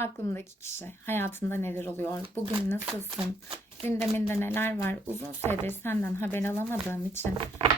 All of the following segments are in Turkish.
Aklımdaki kişi, hayatında neler oluyor, bugün nasılsın, gündeminde neler var, uzun süredir senden haber alamadığım için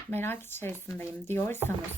merak içerisindeyim diyorsanız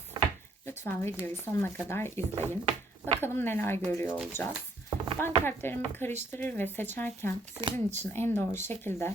lütfen videoyu sonuna kadar izleyin. Bakalım neler görüyor olacağız. Ben kartlarımı karıştırır ve seçerken sizin için en doğru şekilde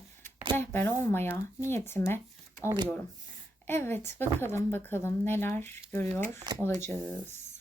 rehber olmaya niyetimi alıyorum. Evet bakalım bakalım neler görüyor olacağız.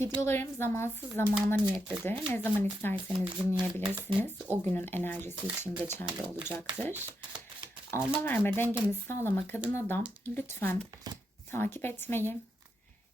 Videolarım zamansız zamana niyetlidir. Ne zaman isterseniz dinleyebilirsiniz. O günün enerjisi için geçerli olacaktır. Alma verme dengemizi sağlamak adına da lütfen takip etmeyi,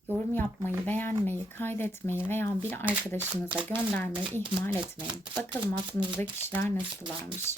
yorum yapmayı, beğenmeyi, kaydetmeyi veya bir arkadaşınıza göndermeyi ihmal etmeyin. Bakalım aklınızdaki kişiler nasıllarmış,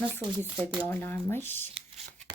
nasıl hissediyorlarmış.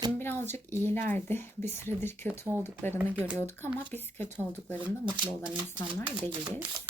Dün birazcık iyilerdi. Bir süredir kötü olduklarını görüyorduk ama biz kötü olduklarında mutlu olan insanlar değiliz.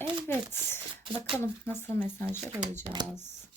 Evet, bakalım nasıl mesajlar alacağız.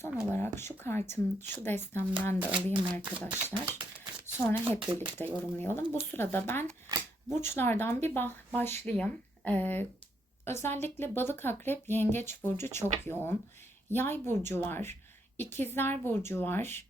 Son olarak şu kartım, şu destemden de alayım arkadaşlar. Sonra hep birlikte yorumlayalım. Bu sırada ben burçlardan bir başlayayım. Ee, özellikle balık, akrep, yengeç burcu çok yoğun. Yay burcu var. İkizler burcu var.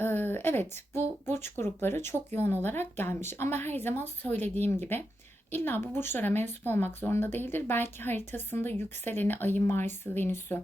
Ee, evet bu burç grupları çok yoğun olarak gelmiş. Ama her zaman söylediğim gibi illa bu burçlara mensup olmak zorunda değildir. Belki haritasında yükseleni, ayı, Mars'ı, Venüs'ü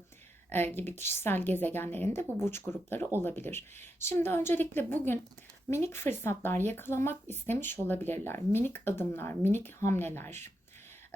e, gibi kişisel gezegenlerinde bu burç grupları olabilir. Şimdi öncelikle bugün minik fırsatlar yakalamak istemiş olabilirler. Minik adımlar, minik hamleler.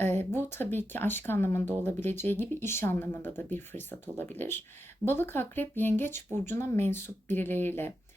Ee, bu tabii ki aşk anlamında olabileceği gibi iş anlamında da bir fırsat olabilir. Balık, akrep, yengeç burcuna mensup birileriyle e,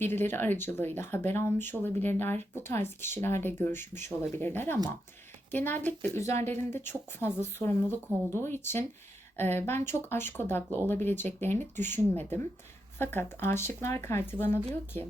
birileri aracılığıyla haber almış olabilirler. Bu tarz kişilerle görüşmüş olabilirler ama genellikle üzerlerinde çok fazla sorumluluk olduğu için e, ben çok aşk odaklı olabileceklerini düşünmedim. Fakat aşıklar kartı bana diyor ki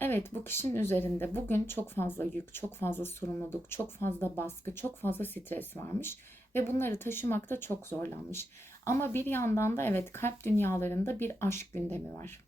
evet bu kişinin üzerinde bugün çok fazla yük, çok fazla sorumluluk, çok fazla baskı, çok fazla stres varmış ve bunları taşımakta çok zorlanmış. Ama bir yandan da evet kalp dünyalarında bir aşk gündemi var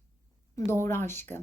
doğru aşkı,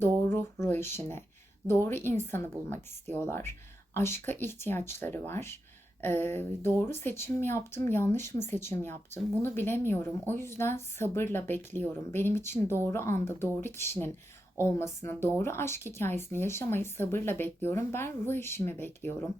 doğru ruh eşini, doğru insanı bulmak istiyorlar. Aşka ihtiyaçları var. Ee, doğru seçim mi yaptım, yanlış mı seçim yaptım? Bunu bilemiyorum. O yüzden sabırla bekliyorum. Benim için doğru anda doğru kişinin olmasını, doğru aşk hikayesini yaşamayı sabırla bekliyorum. Ben ruh eşimi bekliyorum.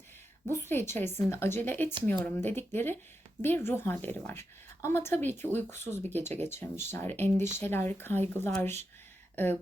Bu süre içerisinde acele etmiyorum dedikleri bir ruh halleri var. Ama tabii ki uykusuz bir gece geçirmişler. Endişeler, kaygılar,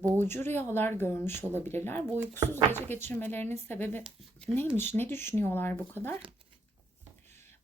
boğucu rüyalar görmüş olabilirler. Bu uykusuz gece geçirmelerinin sebebi neymiş? Ne düşünüyorlar bu kadar?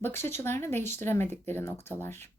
Bakış açılarını değiştiremedikleri noktalar.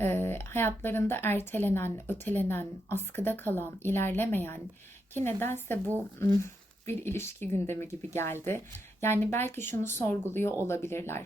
E, hayatlarında ertelenen, ötelenen, askıda kalan, ilerlemeyen ki nedense bu hmm, bir ilişki gündemi gibi geldi. Yani belki şunu sorguluyor olabilirler.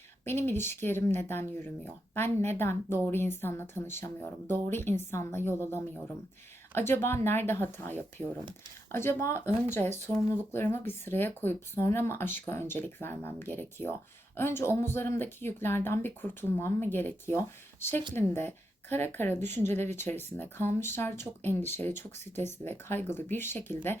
Benim ilişkilerim neden yürümüyor? Ben neden doğru insanla tanışamıyorum? Doğru insanla yol alamıyorum? Acaba nerede hata yapıyorum? Acaba önce sorumluluklarımı bir sıraya koyup sonra mı aşka öncelik vermem gerekiyor? Önce omuzlarımdaki yüklerden bir kurtulmam mı gerekiyor? Şeklinde kara kara düşünceler içerisinde kalmışlar. Çok endişeli, çok stresli ve kaygılı bir şekilde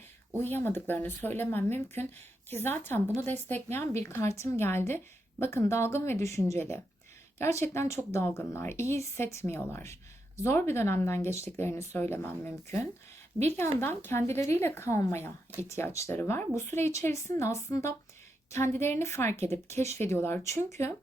uyuyamadıklarını söylemem mümkün. Ki zaten bunu destekleyen bir kartım geldi. Bakın dalgın ve düşünceli. Gerçekten çok dalgınlar. iyi hissetmiyorlar zor bir dönemden geçtiklerini söylemem mümkün. Bir yandan kendileriyle kalmaya ihtiyaçları var. Bu süre içerisinde aslında kendilerini fark edip keşfediyorlar. Çünkü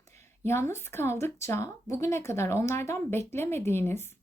yalnız kaldıkça bugüne kadar onlardan beklemediğiniz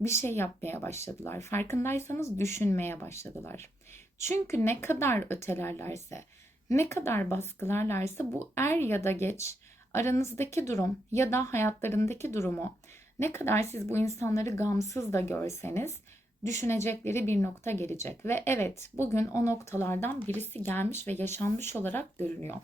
bir şey yapmaya başladılar. Farkındaysanız düşünmeye başladılar. Çünkü ne kadar ötelerlerse, ne kadar baskılarlarsa bu er ya da geç aranızdaki durum ya da hayatlarındaki durumu ne kadar siz bu insanları gamsız da görseniz düşünecekleri bir nokta gelecek. Ve evet bugün o noktalardan birisi gelmiş ve yaşanmış olarak görünüyor.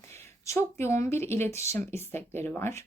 Çok yoğun bir iletişim istekleri var.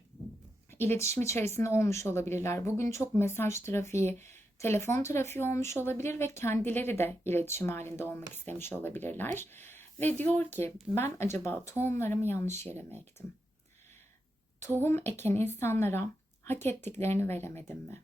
İletişim içerisinde olmuş olabilirler. Bugün çok mesaj trafiği, telefon trafiği olmuş olabilir ve kendileri de iletişim halinde olmak istemiş olabilirler. Ve diyor ki ben acaba tohumlarımı yanlış yere mi ektim? Tohum eken insanlara hak ettiklerini veremedim mi?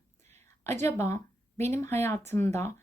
Acaba benim hayatımda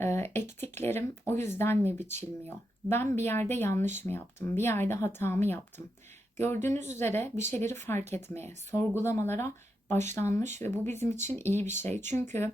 e, ektiklerim o yüzden mi biçilmiyor? Ben bir yerde yanlış mı yaptım? Bir yerde hata mı yaptım? Gördüğünüz üzere bir şeyleri fark etmeye, sorgulamalara başlanmış ve bu bizim için iyi bir şey. Çünkü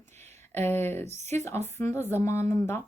e, siz aslında zamanında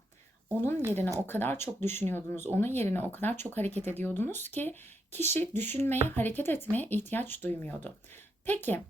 onun yerine o kadar çok düşünüyordunuz, onun yerine o kadar çok hareket ediyordunuz ki kişi düşünmeye, hareket etmeye ihtiyaç duymuyordu. Peki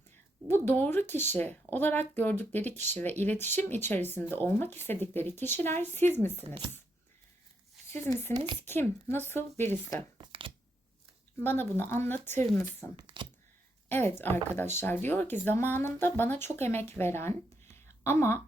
bu doğru kişi olarak gördükleri kişi ve iletişim içerisinde olmak istedikleri kişiler siz misiniz? Siz misiniz? Kim? Nasıl birisi? Bana bunu anlatır mısın? Evet arkadaşlar diyor ki zamanında bana çok emek veren ama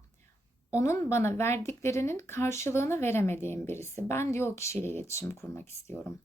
onun bana verdiklerinin karşılığını veremediğim birisi. Ben diyor o kişiyle iletişim kurmak istiyorum.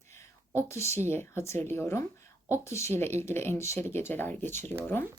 O kişiyi hatırlıyorum. O kişiyle ilgili endişeli geceler geçiriyorum.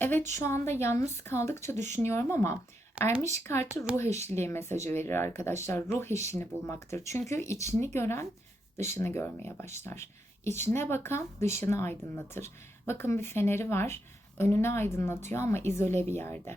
Evet şu anda yalnız kaldıkça düşünüyorum ama ermiş kartı ruh eşliliği mesajı verir arkadaşlar. Ruh eşini bulmaktır. Çünkü içini gören dışını görmeye başlar. İçine bakan dışını aydınlatır. Bakın bir feneri var. Önünü aydınlatıyor ama izole bir yerde.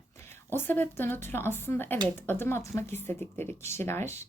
O sebepten ötürü aslında evet adım atmak istedikleri kişiler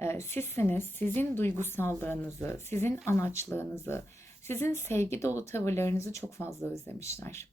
e, sizsiniz. Sizin duygusallığınızı, sizin anaçlığınızı, sizin sevgi dolu tavırlarınızı çok fazla özlemişler.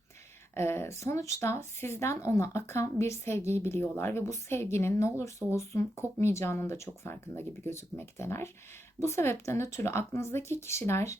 E, sonuçta sizden ona akan bir sevgiyi biliyorlar ve bu sevginin ne olursa olsun kopmayacağının da çok farkında gibi gözükmekteler. Bu sebepten ötürü aklınızdaki kişiler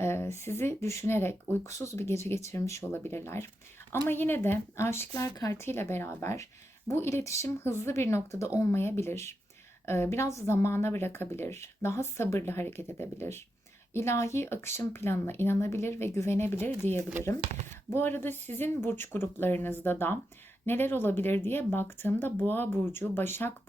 e, sizi düşünerek uykusuz bir gece geçirmiş olabilirler. Ama yine de aşıklar kartıyla beraber bu iletişim hızlı bir noktada olmayabilir. E, Biraz zamana bırakabilir. Daha sabırlı hareket edebilir. İlahi akışın planına inanabilir ve güvenebilir diyebilirim. Bu arada sizin burç gruplarınızda da neler olabilir diye baktığımda Boğa burcu, Başak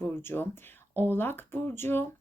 burcu, Oğlak burcu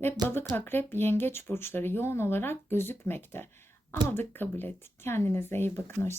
ve Balık, Akrep, Yengeç burçları yoğun olarak gözükmekte. Aldık kabul ettik. Kendinize iyi bakın. Hoşçakalın.